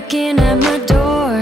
knocking at my door.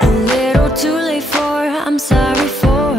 A little too late for, I'm sorry for.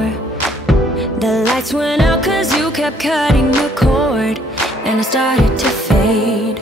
The lights went out cause you kept cutting the cord. And I started to fade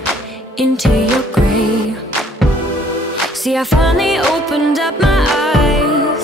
into your gray. See, I finally opened up my eyes.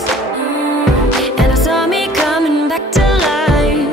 And I saw me coming back to life.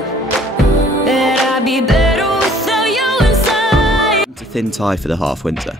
That I'd be better without you inside. A thin tie for the half winter.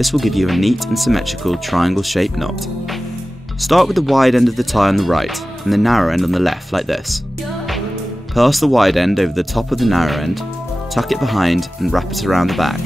This will give you a neat and symmetrical triangle shaped knot. Start with the wide end of the tie on the right and the narrow end on the left like this. Pass the wide end over the top of the narrow end, tuck it behind and wrap it around the back.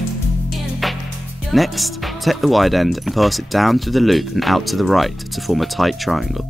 Next, take the wide end and pass it down through the loop and out to the right to form a tight triangle.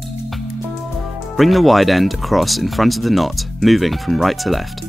Bring the wide end across in front of the knot, moving from right to left.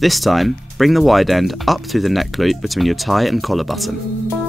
This time, bring the wide end up through the neck loop between your tie and collar button.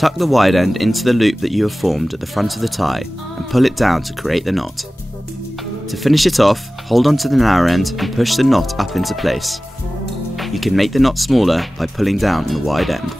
Tuck the wide end into the loop that you have formed at the front of the tie and pull it down to create the knot. To finish it off, hold onto the narrow end and push the knot up into place. You can make the knot smaller by pulling down on the wide end.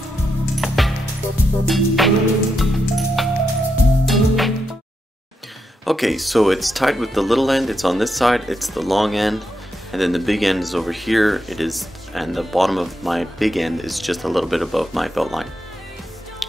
Okay, so it's tied with the little end, it's on this side, it's the long end, and then the big end is over here, it is, and the bottom of my big end is just a little bit above my belt line.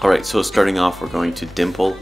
Alright, so starting off we're going to dimple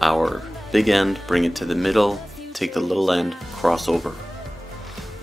our big end, bring it to the middle, take the little end, cross over.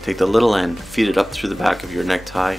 Take the little end, feed it up through the back of your necktie,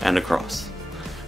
and across.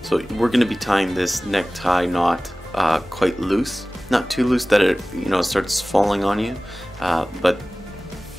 So we're going to be tying this necktie knot uh, quite loose, not too loose that it you know starts falling on you, uh, but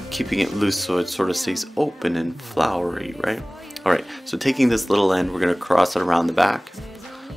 keeping it loose so it sort of stays open and flowery, right? Alright, so taking this little end, we're going to cross it around the back,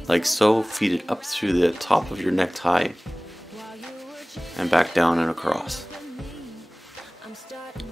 like so, feed it up through the top of your necktie, and back down and across.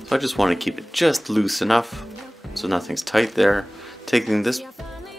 So I just want to keep it just loose enough so nothing's tight there. Taking this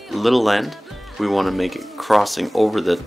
little end, we want to make it crossing over the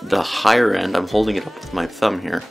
the higher end. I'm holding it up with my thumb here.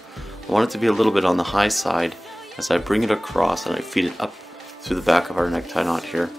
I want it to be a little bit on the high side as I bring it across and I feed it up through the back of our necktie knot here.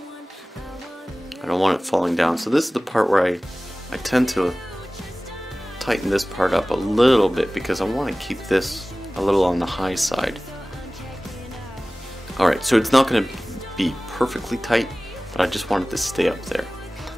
I don't want it falling down. So this is the part where I, I tend to tighten this part up a little bit because I want to keep this a little on the high side. Alright, so it's not going to be perfectly tight, but I just want it to stay up there.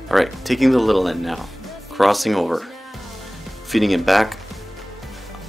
Alright, taking the little end now, crossing over, feeding it back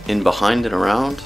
in behind and around,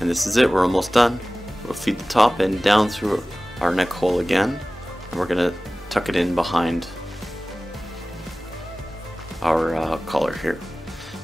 and this is it, we're almost done. We'll feed the top end down through our neck hole again, and we're going to tuck it in behind our uh, collar here.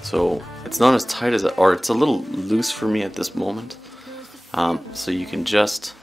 So it's not as tight as, it, or it's a little loose for me at this moment. Um, so you can just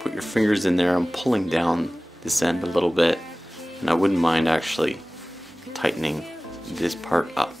put your fingers in there. I'm pulling down this end a little bit, and I wouldn't mind actually tightening this part up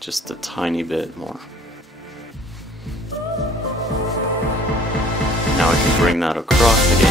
just a tiny bit more. Now I can bring that across again.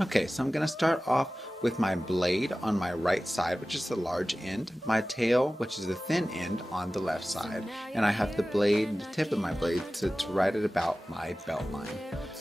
Okay, so I'm going to start off with my blade on my right side, which is the large end, my tail, which is the thin end, on the left side, and I have the blade, the tip of my blade, to, to right at about my belt line.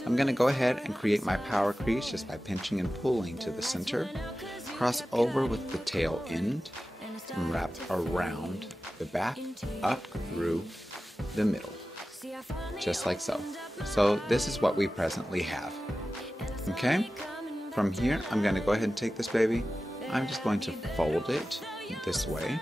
I'm going to go ahead and create my power crease just by pinching and pulling to the center, cross over with the tail end, and wrap around the back, up through the middle, just like so. So this is what we presently have. Okay? From here, I'm going to go ahead and take this baby. I'm just going to fold it this way.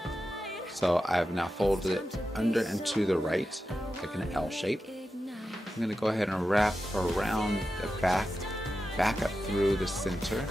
So I've now folded it under and to the right, like an L shape. I'm going to go ahead and wrap around the back, back up through the center,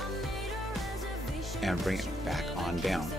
and bring it back on down.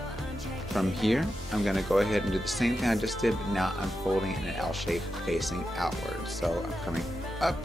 From here, I'm going to go ahead and do the same thing I just did, but now I'm folding in an L shape facing outward. So I'm coming up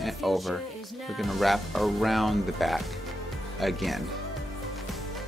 and over. We're to wrap around the back again.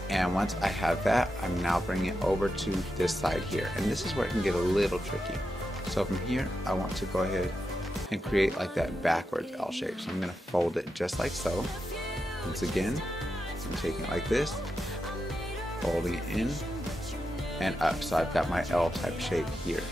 And once I have that, I'm now bringing it over to this side here. And this is where it can get a little tricky. So from here, I want to go ahead and create like that backwards L shape. So I'm gonna fold it just like so. Once again, I'm taking it like this, folding it in and up. So I've got my L type shape here.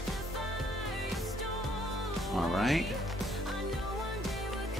All right.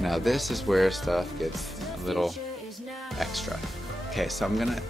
Now this is where stuff gets a little extra. Okay, so I'm gonna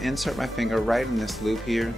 insert my finger right in this loop here.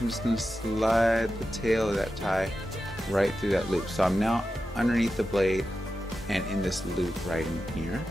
I'm just gonna slide the tail of that tie right through that loop. So I'm now underneath the blade and in this loop right in here.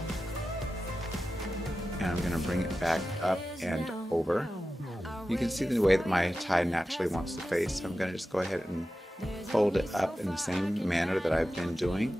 And I'm gonna bring it back up and over. You can see the way that my tie naturally wants to face. So I'm gonna just go ahead and fold it up in the same manner that I've been doing.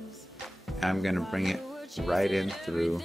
I'm gonna bring it right in through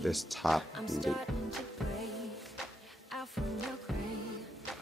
this top loop.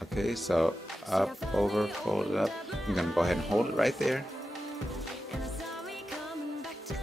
Okay, so up, over, fold it up. I'm gonna go ahead and hold it right there.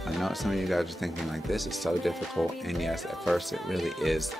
I know some of you guys are thinking like this is so difficult, and yes, at first it really is.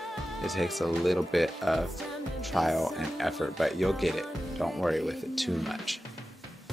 It takes a little bit of trial and effort, but you'll get it. Don't worry with it too much.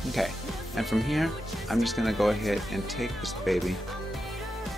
Okay, and from here, I'm just gonna go ahead and take this baby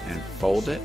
and fold it.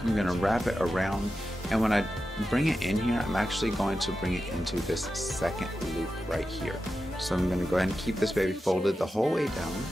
I'm gonna wrap it around. And when I bring it in here I'm actually going to bring it into this second loop right here. So I'm gonna go ahead and keep this baby folded the whole way down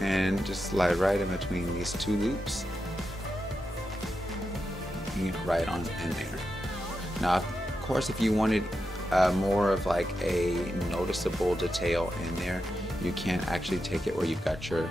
and just slide right in between these two loops right on in there. Now of course if you wanted uh, more of like a noticeable detail in there you can't actually take it where you've got your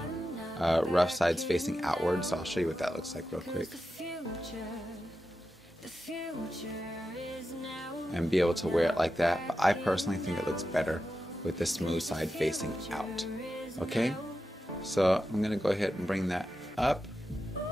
uh, rough sides facing outward. So I'll show you what that looks like real quick. And be able to wear it like that. But I personally think it looks better with the smooth side facing out. Okay? So I'm going to go ahead and bring that up.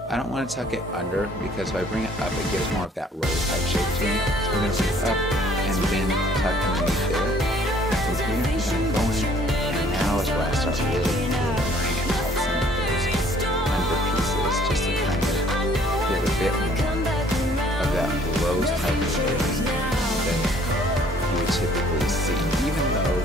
I don't want to tuck it under because if I bring it up, it gives more of that rose type shape to me. So we're going to bring it up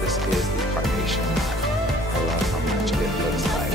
this is the carnation knot. I love how much it looks like.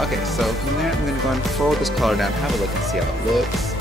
Okay, so from there I'm going to go and fold this color down, have a look and see how it looks.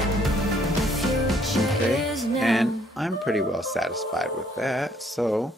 Okay, and I'm pretty well satisfied with that, so